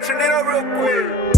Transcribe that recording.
Turn it up real quick.